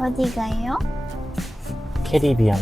어디 가요? 캐리비안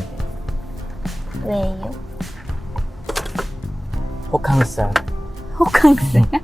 왜요? 호캉스 호캉스야?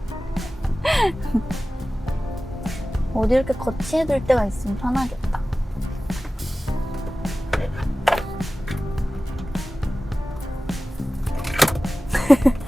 어디 이렇게 거치해 둘 데가 있으면 편하겠다.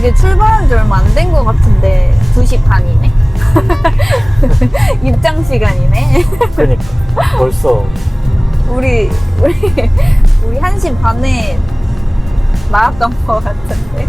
되게 출발한 지 얼마 안 된 것 같은데 2시 반이네. 입장 시간이네. 그러니까 벌써 우리 우리 우리 1시 반에 나왔던 것 같은데.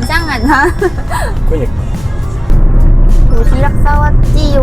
이상하다. 그러니까 도시락 싸왔지요.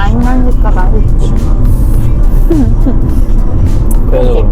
많이 나니까 맛있지. 그래도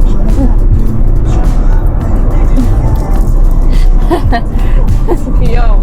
귀여워.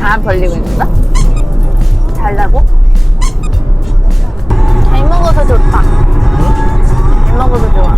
다 벌리고 있는 거야? 달라고? 잘 먹어서 좋다. 응? 잘 먹어서 좋아.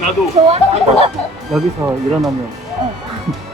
나도 여기서 일어나면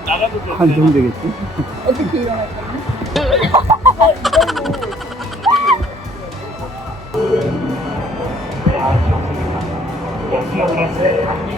나가도 돼. 한정되겠지? 어떻게 일어날 거야? 잘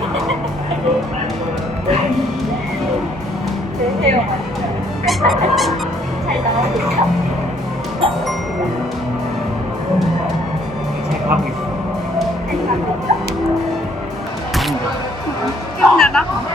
어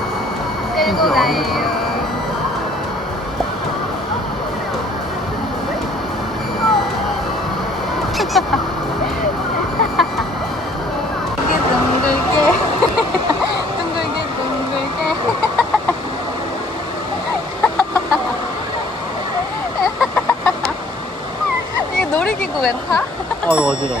이기구 왜 타? 어 어지러워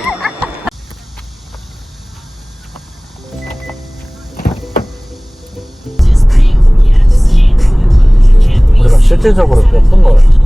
우리가 실질적으로 몇분 걸었지?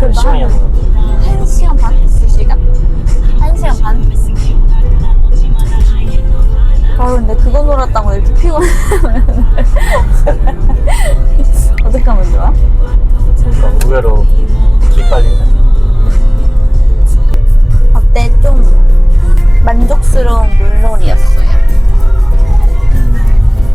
몇 시간이야? 한 시간 반? 두 시간? 한 시간 반? 바로 근데 그거 놀았다고 이렇게 피곤하면 어떻게 하면 좋아? 그러니까 의외로 만족스러운 물놀이였어요.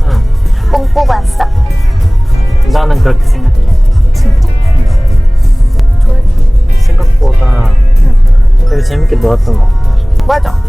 응 뽕 뽑았어? 나는 그렇게 생각해 진짜? 생각보다 되게 재밌게 놀았던 것 같아 맞아.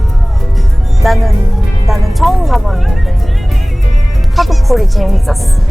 나는 나는 처음 가봤는데 파도풀이 재밌었어.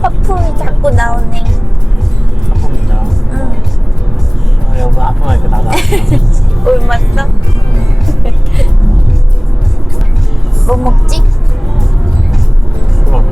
파풀이 자꾸 나오네. 얼마어? 뭐 먹지? 그럼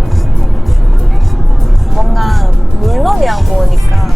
뭔가 물놀이하고 오니까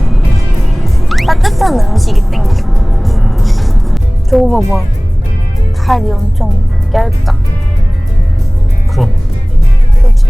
따뜻한 음식이 땡겨. 이거 봐봐. 팔이 엄청 얇다. 그럼. 그치?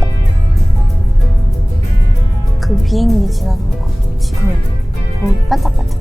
그 비행기 지나는 거. 지금 여기 반짝반짝.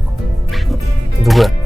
누구야?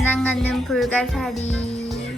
반항하는 불가사리.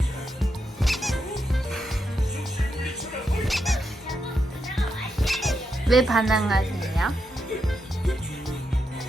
왜 반항하세요?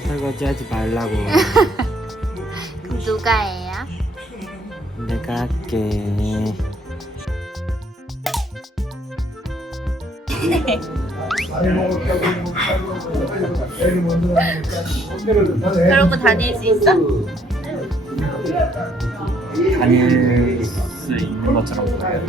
설거지 하지 말라고. 그럼 누가 해요? 내가 할게. 그러고 다닐 수 있어? 다닐 수 있는 것처럼 보여요.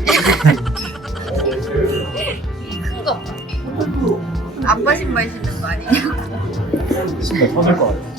큰 거. 아빠 신발 신는 거 아니냐? 신발 터질 것 같아.